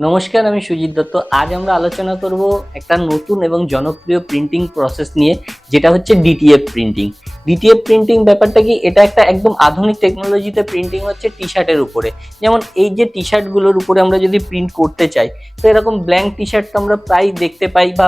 নমস্কার, আমি সুজিত দত্ত। আজ আমরা আলোচনা করব একটা নতুন এবং জনপ্রিয় প্রিন্টিং প্রসেস নিয়ে, যেটা হচ্ছে ডিটিএফ প্রিন্টিং ডিটিএফ প্রিন্টিং ব্যাপারটা কি? এটা একটা একদম আধুনিক টেকনোলজিতে প্রিন্টিং হচ্ছে টি শার্টের উপরে। যেমন এই যে টি শার্টগুলোর উপরে আমরা যদি প্রিন্ট করতে চাই, তো এরকম ব্ল্যাঙ্ক টি শার্ট তো আমরা প্রায় দেখতে পাই বা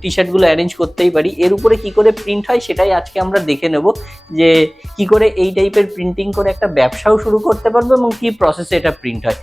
টি শার্টগুলো অ্যারেঞ্জ করতেই পারি। এর উপরে কি করে প্রিন্ট হয় সেটাই আজকে আমরা দেখে নেব যে, কি করে এই টাইপের প্রিন্টিং করে একটা ব্যবসাও শুরু করতে পারব এবং কি প্রসেসে এটা প্রিন্ট হয়।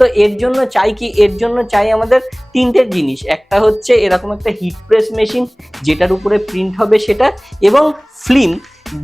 তো এর জন্য চাই কি? এর জন্য চাই আমাদের তিনটে জিনিস। একটা হচ্ছে এরকম একটা হিট প্রেস মেশিন যেটার উপরে প্রিন্ট হবে সেটা, এবং ফিল্ম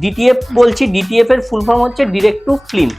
ডিটিএফ বলছি ডিটিএফ এর ফুল ফর্ম হচ্ছে ডিরেক্ট টু ফিল্ম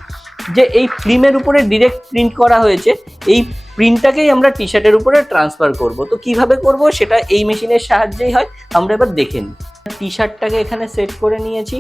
যে এই ফিল্মের উপরে ডিরেক্ট প্রিন্ট করা হয়েছে, এই প্রিন্টটাকেই আমরা টি শার্টের উপরে ট্রান্সফার করব। তো কীভাবে করব? সেটা এই মেশিনের সাহায্যেই হয়। আমরা এবার দেখে নিই। টি শার্টটাকে এখানে সেট করে নিয়েছি।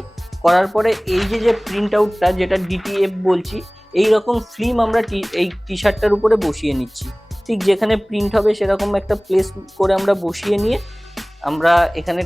করার পরে এই যে যে প্রিন্ট আউটটা যেটা ডিটিএফ বলছি এই রকম ফিল্ম আমরা এই টি শার্টটার উপরে বসিয়ে নিচ্ছি। ঠিক যেখানে প্রিন্ট হবে সেরকম একটা প্লেস করে আমরা বসিয়ে নিয়ে আমরা এখানে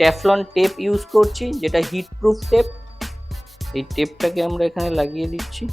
ট্যাফলন টেপ ইউজ করছি, যেটা হিট প্রুফ টেপ এই টেপটাকে আমরা এখানে লাগিয়ে দিচ্ছি।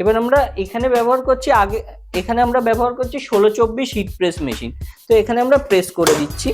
এবার আমরা এখানে ব্যবহার করছি আগে, এখানে আমরা ব্যবহার করছি ষোলো চব্বিশ হিট প্রেস মেশিন তো এখানে আমরা প্রেস করে দিচ্ছি।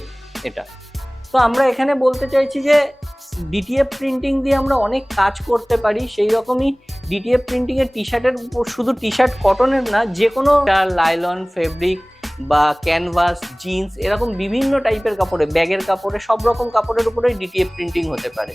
এটা। তো আমরা এখানে বলতে চাইছি যে ডিটিএফ প্রিন্টিং দিয়ে আমরা অনেক কাজ করতে পারি, সেই রকমই ডিটিএফ প্রিন্টিংয়ের টি শার্টের শুধু টি শার্ট কটনের না যে কোনো লাইলন ফেব্রিক বা ক্যানভাস জিন্স এরকম বিভিন্ন টাইপের কাপড়ে, ব্যাগের কাপড়ে, সব রকম কাপড়ের উপরেই ডিটিএফ প্রিন্টিং হতে পারে।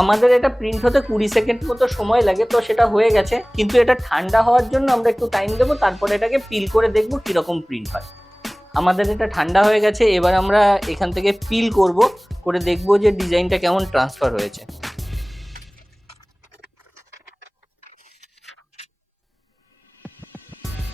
আমাদের এটা প্রিন্ট হতে কুড়ি সেকেন্ড মতো সময় লাগে, তো সেটা হয়ে গেছে। কিন্তু এটা ঠান্ডা হওয়ার জন্য আমরা একটু টাইম দেবো, তারপরে এটাকে পিল করে দেখব কীরকম প্রিন্ট হয়। আমাদের এটা ঠান্ডা হয়ে গেছে, এবার আমরা এখান থেকে পিল করব, করে দেখব যে ডিজাইনটা কেমন ট্রান্সফার হয়েছে।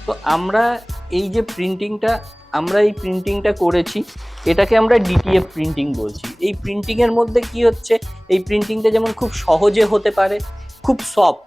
তো আমরা এই যে প্রিন্টিংটা আমরা এই প্রিন্টিংটা করেছি, এটাকে আমরা ডিটিএফ প্রিন্টিং বলছি। এই প্রিন্টিংয়ের মধ্যে কি হচ্ছে? এই প্রিন্টিংটা যেমন খুব সহজে হতে পারে, খুব সফট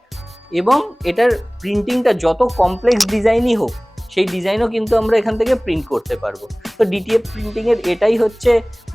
এবং এটার প্রিন্টিংটা যত কমপ্লেক্স ডিজাইনই হোক, সেই ডিজাইনও কিন্তু আমরা এখান থেকে প্রিন্ট করতে পারব। তো ডিটিএফ প্রিন্টিংয়ের এটাই হচ্ছে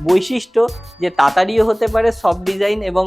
বৈশিষ্ট্য যে তাড়াতাড়িও হতে পারে সফট ডিজাইন এবং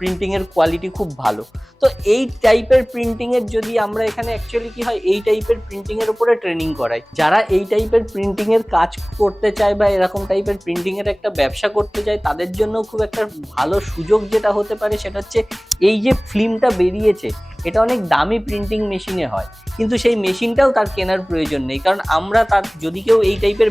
প্রিন্টিং এর কোয়ালিটি খুব ভালো। তো এই টাইপের প্রিন্টিং এর যদি আমরা এখানে অ্যাকচুয়ালি কি হয়, এই টাইপের প্রিন্টিং এর উপরে ট্রেনিং করাই। যারা এই টাইপের প্রিন্টিং এর কাজ করতে চায় বা এরকম টাইপের প্রিন্টিং এর একটা ব্যবসা করতে চায়, তাদের জন্য খুব একটা ভালো সুযোগ যেটা হতে পারে সেটা হচ্ছে, এই যে ফিল্মটা বেরিয়েছে এটা অনেক দামি প্রিন্টিং মেশিনে হয়। কিন্তু সেই মেশিনটাও তার কেনার প্রয়োজন নেই। কারণ আমরা তার, যদি কেউ এই টাইপের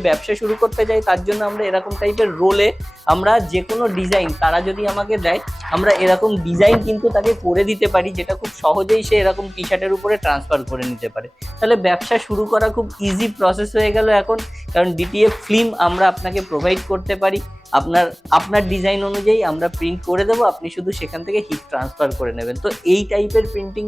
ব্যবসা শুরু করতে চাই তার জন্য আমরা এরকম টাইপের রোলে আমরা যে কোনো ডিজাইন তারা যদি আমাকে দেয়, আমরা এরকম ডিজাইন কিন্তু তাকে করে দিতে পারি, যেটা খুব সহজেই সে এরকম টি শার্টের উপরে ট্রান্সফার করে নিতে পারে। তাহলে ব্যবসা শুরু করা খুব ইজি প্রসেস হয়ে গেল এখন। কারণ ডিটিএফ ফিল্ম আমরা আপনাকে প্রোভাইড করতে পারি। আপনার আপনার ডিজাইন অনুযায়ী আমরা প্রিন্ট করে দেবো, আপনি শুধু সেখান থেকে হিট ট্রান্সফার করে নেবেন। তো এই টাইপের প্রিন্টিং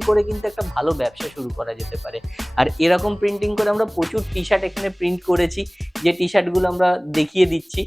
করে কিন্তু একটা ভালো ব্যবসা শুরু করা যেতে পারে। আর এরকম প্রিন্টিং করে আমরা প্রচুর টি শার্ট এখানে প্রিন্ট করেছি, যে টি শার্টগুলো আমরা দেখিয়ে দিচ্ছি।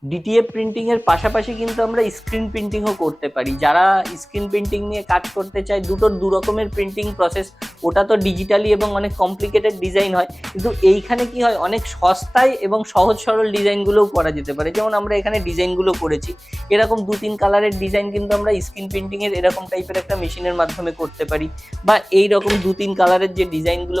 ডিটিএফ প্রিন্টিং এর পাশাপাশি কিন্তু আমরা স্ক্রিন প্রিন্টিংও করতে পারি। যারা স্ক্রিন প্রিন্টিং নিয়ে কাজ করতে চায়, দুটোর দু রকমের প্রিন্টিং প্রসেস ওটা তো ডিজিটালি এবং অনেক কমপ্লিকেটেড ডিজাইন হয়। কিন্তু এইখানে কি হয়, অনেক সস্তায় এবং সহজ সরল ডিজাইনগুলোও করা যেতে পারে। যেমন আমরা এখানে ডিজাইনগুলো করেছি। এরকম দু তিন কালারের ডিজাইন কিন্তু আমরা স্ক্রিন প্রিন্টিং এর এরকম টাইপের একটা মেশিনের মাধ্যমে করতে পারি। বা এই রকম দু তিন কালারের যে ডিজাইনগুলো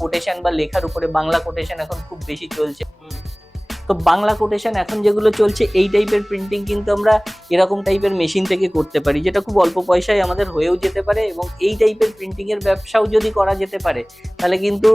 কোটেশন বা লেখার উপরে বাংলা কোটেশন এখন খুব বেশি চলছে। তো বাংলা কোটেশন এখন যেগুলো চলছে, এই টাইপের প্রিন্টিং কিন্তু আমরা এরকম টাইপের মেশিন থেকে করতে পারি, যেটা খুব অল্প পয়সায় আমাদের হয়েও যেতে পারে এবং এই টাইপের প্রিন্টিংয়ের ব্যবসাও যদি করা যেতে পারে, তাহলে কিন্তু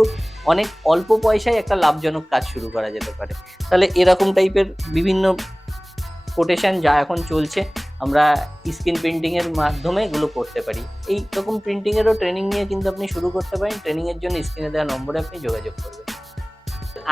অনেক অল্প পয়সায় একটা লাভজনক কাজ শুরু করা যেতে পারে। তাহলে এরকম টাইপের বিভিন্ন কোটেশন যা এখন চলছে, আমরা স্ক্রিন প্রিন্টিংয়ের মাধ্যমে এগুলো করতে পারি। এই রকম প্রিন্টিং এরও ট্রেনিং নিয়ে কিন্তু আপনি শুরু করতে পারেন ট্রেনিংয়ের জন্য স্ক্রিনে দেওয়া নম্বরে আপনি যোগাযোগ করবেন।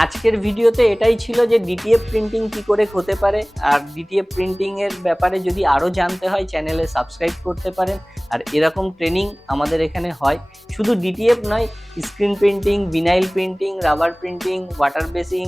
আজকের ভিডিওতে এটাই ছিল যে ডিটিএফ প্রিন্টিং কি করে হতে পারে। আর ডিটিএফ প্রিন্টিং এর ব্যাপারে যদি আরও জানতে হয় চ্যানেলে সাবস্ক্রাইব করতে পারেন। আর এরকম ট্রেনিং আমাদের এখানে হয়। শুধু ডিটিএফ নয় screen printing vinyl printing rubber printing water basing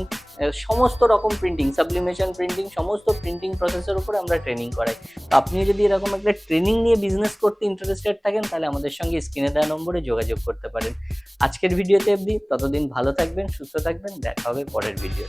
সমস্ত রকম প্রিন্টিং সাবলিমেশন প্রিন্টিং সমস্ত প্রিন্টিং প্রসেসের উপরে আমরা ট্রেনিং করাই। তো আপনি যদি এরকম একটা ট্রেনিং নিয়ে বিজনেস করতে ইন্টারেস্টেড থাকেন, তাহলে আমাদের সঙ্গে স্ক্রিনে দেওয়া নম্বরে যোগাযোগ করতে পারেন। আজকের ভিডিওতে অবধি ততদিন ভালো থাকবেন, সুস্থ থাকবেন, দেখা হবে পরের ভিডিও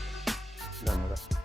ধন্যবাদ।